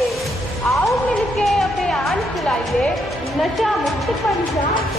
ਕਰੀਏ ਆਓ ਮਿਲ ਕੇ ਅਭਿਆਨ ਚਲਾਈਏ ਨਸ਼ਾ ਮੁਕਤ ਪੰਜਾਬ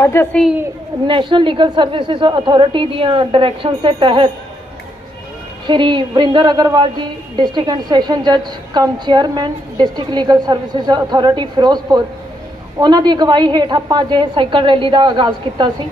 ਅੱਜ ਅਸੀਂ ਨੈਸ਼ਨਲ ਲੀਗਲ ਸਰਵਿਸਿਜ਼ ਅਥਾਰਟੀ ਦੀਆਂ ਡਾਇਰੈਕਸ਼ਨਸ ਦੇ ਤਹਿਤ ਸ਼੍ਰੀ ਵਰਿੰਦਰ ਅਗਰਵਾਲ ਜੀ ਡਿਸਟ੍ਰਿਕਟ ਐਂਡ ਸੈਸ਼ਨ ਜੱਜ cum chairman district legal services authority Ferozepur ਉਹਨਾਂ ਦੀ ਅਗਵਾਈ ਹੇਠ ਆਪਾਂ ਅੱਜ ਸਾਈਕਲ ਰੈਲੀ ਦਾ ਆਗਾਜ਼ ਕੀਤਾ ਸੀ।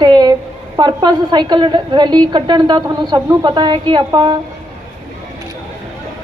ਤੇ ਪਰਪਸ ਸਾਈਕਲ ਰੈਲੀ ਕੱਢਣ ਦਾ ਤੁਹਾਨੂੰ ਸਭ ਨੂੰ ਪਤਾ ਹੈ ਕਿ ਆਪਾਂ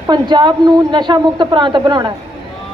ਪੰਜਾਬ ਨੂੰ ਨਸ਼ਾ ਮੁਕਤ ਪ੍ਰਾਂਤ ਬਣਾਉਣਾ ਹੈ।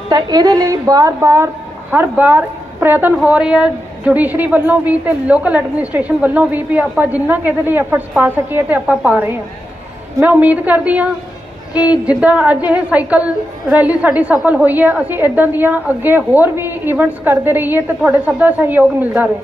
ਤਾਂ ਇਹਦੇ ਲਈ ਬਾਰ-ਬਾਰ, ਹਰ ਵਾਰ ਪ੍ਰਯਤਨ ਹੋ ਰਹੇ ਰਿਹਾ ਜੁਡੀਸ਼ਰੀ ਵੱਲੋਂ ਵੀ ਤੇ ਲੋਕਲ ਐਡਮਿਨਿਸਟ੍ਰੇਸ਼ਨ ਵੱਲੋਂ ਵੀ ਵੀ ਆਪਾਂ ਜਿੰਨਾ ਕਿ ਇਹਦੇ ਲਈ ਐਫਰਟਸ ਪਾ ਸਕੀਏ ਤੇ ਆਪਾਂ ਪਾ ਰਹੇ ਹਾਂ ਮੈਂ ਉਮੀਦ ਕਰਦੀ ਹਾਂ ਕਿ ਜਿੱਦਾਂ ਅੱਜ ਇਹ ਸਾਈਕਲ ਰੈਲੀ ਸਾਡੀ ਸਫਲ ਹੋਈ ਹੈ, ਅਸੀਂ ਇਦਾਂ ਦੀਆਂ ਅੱਗੇ ਹੋਰ ਵੀ ਇਵੈਂਟਸ ਕਰਦੇ ਰਹੀਏ ਤੇ ਤੁਹਾਡੇ ਸਭ ਦਾ ਸਹਿਯੋਗ ਮਿਲਦਾ ਰਹੇ।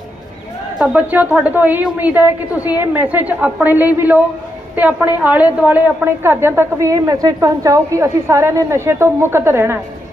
ਤਾਂ ਬੱਚਿਓ, ਤੁਹਾਡੇ ਤੋਂ ਇਹੀ ਉਮੀਦ ਹੈ ਕਿ ਤੁਸੀਂ ਇਹ ਮੈਸੇਜ ਆਪਣੇ ਲਈ ਵੀ ਲਓ ਤੇ ਆਪਣੇ ਆਲੇ ਦੁਆਲੇ ਆਪਣੇ ਘਰਦਿਆਂ ਤੱਕ ਵੀ ਇਹ ਮੈਸੇਜ ਪਹੁੰਚਾਓ ਕਿ ਅਸੀਂ ਸਾਰਿਆਂ ਨੇ ਨਸ਼ੇ ਤੋਂ ਮੁਕਤ ਰਹਿਣਾ ਹੈ।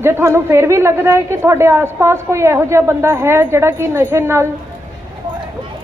ਜੇ ਤੁਹਾਨੂੰ ਫਿਰ ਵੀ ਲੱਗਦਾ ਹੈ ਕਿ ਤੁਹਾਡੇ ਆਸ-ਪਾਸ ਕੋਈ ਇਹੋ ਜਿਹਾ ਬੰਦਾ ਹੈ ਜਿਹੜਾ ਕਿ ਨਸ਼ੇ ਨਾਲ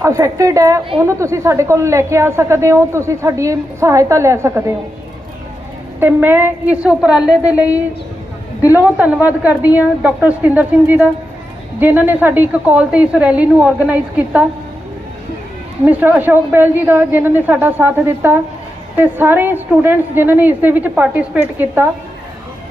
ਅਫੈਕਟਡ ਹੈ, ਉਹਨੂੰ ਤੁਸੀਂ ਸਾਡੇ ਕੋਲ ਲੈ ਕੇ ਆ ਸਕਦੇ ਹੋ, ਤੁਸੀਂ ਸਾਡੀ ਸਹਾਇਤਾ ਲੈ ਸਕਦੇ ਹੋ। ਤੇ ਮੈਂ ਇਸ ਉਪਰਾਲੇ ਦੇ ਲਈ ਦਿਲੋਂ ਧੰਨਵਾਦ ਕਰਦੀ ਹਾਂ ਡਾਕਟਰ ਸਤਿੰਦਰ ਸਿੰਘ ਜੀ ਦਾ, ਜਿਨ੍ਹਾਂ ਨੇ ਸਾਡੀ ਇੱਕ ਕਾਲ ਤੇ ਇਸ ਰੈਲੀ ਨੂੰ ਆਰਗੇਨਾਈਜ਼ ਕੀਤਾ। ਮਿਸਟਰ ਅਸ਼ੋਕ ਬੈਲ ਜੀ ਦਾ, ਜਿਨ੍ਹਾਂ ਨੇ ਸਾਡਾ ਸਾਥ ਦਿੱਤਾ। ਤੇ ਸਾਰੇ ਸਟੂਡੈਂਟਸ ਜਿਨ੍ਹਾਂ ਨੇ ਇਸ ਦੇ ਵਿੱਚ ਪਾਰਟਿਸਿਪੇਟ ਕੀਤਾ।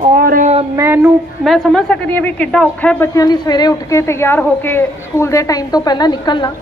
ਔਰ ਮੈਨੂੰ, ਮੈਂ ਸਮਝ ਸਕਦੀ ਹਾਂ ਵੀ ਕਿੱਡਾ ਔਖਾ ਹੈ ਬੱਚਿਆਂ ਲਈ ਸਵੇਰੇ ਉੱਠ ਕੇ ਤਿਆਰ ਹੋ ਕੇ ਸਕੂਲ ਦੇ ਟਾਈਮ ਤੋਂ ਪਹਿਲਾਂ ਨਿਕਲਣਾ।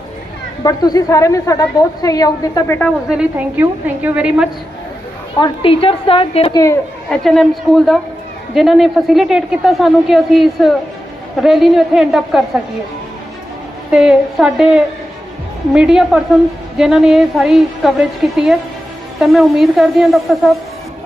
ਬਟ ਤੁਸੀਂ ਸਾਰਿਆਂ ਨੇ ਸਾਡਾ ਬਹੁਤ ਸਹਿਯੋਗ ਦਿੱਤਾ ਬੇਟਾ, ਉਸ ਦੇ ਲਈ thank you thank you very much ਔਰ ਟੀਚਰਸ ਦਾ ਜਿਹੜੇ ਕਿ ਐਚਐਨਐਮ ਸਕੂਲ ਦਾ, ਜਿਨ੍ਹਾਂ ਨੇ ਫੈਸਿਲਿਟੇਟ ਕੀਤਾ ਸਾਨੂੰ ਕਿ ਅਸੀਂ ਇਸ ਰੈਲੀ ਨੂੰ ਇੱਥੇ ਐਂਡ ਅਪ ਕਰ ਸਕੀਏ। ਤੇ ਸਾਡੇ ਮੀਡੀਆ ਪਰਸਨ ਜਿਨ੍ਹਾਂ ਨੇ ਇਹ ਸਾਰੀ ਕਵਰੇਜ ਕੀਤੀ ਹੈ, ਤਾਂ ਮੈਂ ਉਮੀਦ ਕਰਦੀ ਹਾਂ ਡਾਕਟਰ ਸਾਹਿਬ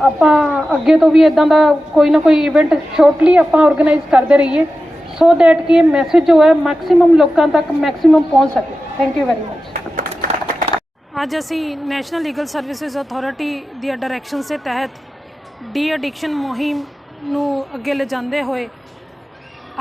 ਆਪਾਂ ਅੱਗੇ ਤੋਂ ਵੀ ਇਦਾਂ ਦਾ ਕੋਈ ਨਾ ਕੋਈ ਇਵੈਂਟ ਸ਼ੋਰਟਲੀ ਆਪਾਂ ਆਰਗੇਨਾਈਜ਼ ਕਰਦੇ ਰਹੀਏ ਸੋ ਦੈਟ ਕਿ ਇਹ ਮੈਸੇਜ ਜੋ ਹੈ ਮੈਕਸਿਮਮ ਲੋਕਾਂ ਤੱਕ ਮੈਕਸਿਮਮ ਪਹੁੰਚ ਸਕੇ। ਥੈਂਕ ਯੂ ਵੈਰੀ ਮਚ ਅੱਜ ਅਸੀਂ ਨੈਸ਼ਨਲ ਲੀਗਲ ਸਰਵਿਸਿਜ਼ ਅਥਾਰਟੀ ਦੀਆਂ ਡਾਇਰੈਕਸ਼ਨ ਦੇ ਤਹਿਤ ਡੀ ਐਡਿਕਸ਼ਨ ਮੁਹਿੰਮ ਨੂੰ ਅੱਗੇ ਲਿਜਾਂਦੇ ਹੋਏ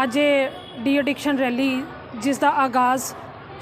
ਅੱਜ ਇਹ ਡੀ ਐਡਿਕਸ਼ਨ ਰੈਲੀ ਜਿਸ ਦਾ ਆਗਾਜ਼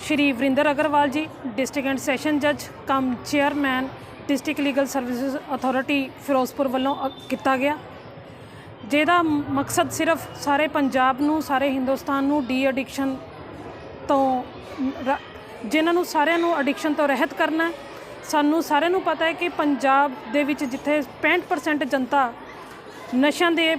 ਸ਼੍ਰੀ ਵਰਿੰਦਰ ਅਗਰਵਾਲ ਜੀ ਡਿਸਟ੍ਰਿਕਟ ਐਂਡ ਸੈਸ਼ਨ ਜੱਜ cum chairman district legal services authority Ferozepur ਵੱਲੋਂ ਅ- ਕੀਤਾ ਗਿਆ। ਜਿਹਦਾ ਮਕਸਦ ਸਿਰਫ ਸਾਰੇ ਪੰਜਾਬ ਨੂੰ, ਸਾਰੇ ਹਿੰਦੁਸਤਾਨ ਨੂੰ ਡੀ ਐਡਿਕਸ਼ਨ ਤੋਂ ਰ- ਜਿਨ੍ਹਾਂ ਨੂੰ ਸਾਰਿਆਂ ਨੂੰ ਐਡਿਕਸ਼ਨ ਤੋਂ ਰਹਿਤ ਕਰਨਾ ਸਾਨੂੰ ਸਾਰਿਆਂ ਨੂੰ ਪਤਾ ਹੈ ਕਿ ਪੰਜਾਬ ਦੇ ਵਿੱਚ ਜਿੱਥੇ 65% ਜਨਤਾ ਨਸ਼ਿਆਂ ਦੇ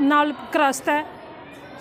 ਨਾਲ ਗ੍ਰਸਤ ਹੈ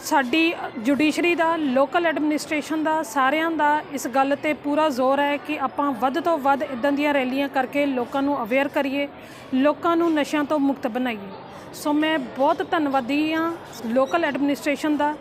ਸਾਡੀ ਜੁਡੀਸ਼ਰੀ ਦਾ, ਲੋਕਲ ਐਡਮਿਨਿਸਟ੍ਰੇਸ਼ਨ ਦਾ, ਸਾਰਿਆਂ ਦਾ ਇਸ ਗੱਲ ਤੇ ਪੂਰਾ ਜ਼ੋਰ ਹੈ ਕਿ ਆਪਾਂ ਵੱਧ ਤੋਂ ਵੱਧ ਇਦਾਂ ਦੀਆਂ ਰੈਲੀਆਂ ਕਰਕੇ ਲੋਕਾਂ ਨੂੰ ਅਵੇਅਰ ਕਰੀਏ, ਲੋਕਾਂ ਨੂੰ ਨਸ਼ਿਆਂ ਤੋਂ ਮੁਕਤ ਬਣਾਈਏ। ਸੋ ਮੈਂ ਬਹੁਤ ਧੰਨਵਾਦੀ ਹਾਂ ਲੋਕਲ ਐਡਮਿਨਿਸਟ੍ਰੇਸ਼ਨ ਦਾ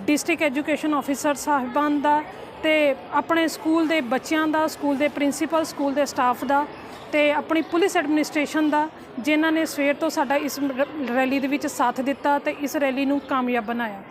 ਡਿਸਟ੍ਰਿਕਟ ਐਜੂਕੇਸ਼ਨ ਆਫੀਸਰ ਸਾਹਿਬਾਨ ਦਾ ਤੇ ਆਪਣੇ ਸਕੂਲ ਦੇ ਬੱਚਿਆਂ ਦਾ, ਸਕੂਲ ਦੇ ਪ੍ਰਿੰਸੀਪਲ, ਸਕੂਲ ਦੇ ਸਟਾਫ ਦਾ ਤੇ ਆਪਣੀ ਪੁਲਿਸ ਐਡਮਿਨਿਸਟ੍ਰੇਸ਼ਨ ਦਾ, ਜਿਨ੍ਹਾਂ ਨੇ ਸਵੇਰ ਤੋਂ ਸਾਡਾ ਇਸ ਰੈਲੀ ਦੇ ਵਿੱਚ ਸਾਥ ਦਿੱਤਾ ਤੇ ਇਸ ਰੈਲੀ ਨੂੰ ਕਾਮਯਾਬ ਬਣਾਇਆ।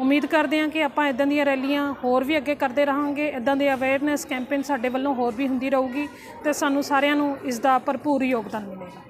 ਉਮੀਦ ਕਰਦੇ ਹਾਂ ਕਿ ਆਪਾਂ ਇਦਾਂ ਦੀਆਂ ਰੈਲੀਆਂ ਹੋਰ ਵੀ ਅੱਗੇ ਕਰਦੇ ਰਹਾਂਗੇ। ਇਦਾਂ ਦੇ ਅਵੇਅਰਨੈਸ ਕੈਂਪੇਨ ਸਾਡੇ ਵੱਲੋਂ ਹੋਰ ਵੀ ਹੁੰਦੀ ਰਹੂਗੀ ਤੇ ਸਾਨੂੰ ਸਾਰਿਆਂ ਨੂੰ ਇਸ ਦਾ ਭਰਪੂਰ ਯੋਗਦਾਨ ਮਿਲੇਗਾ।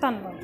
ਧੰਨਵਾਦ।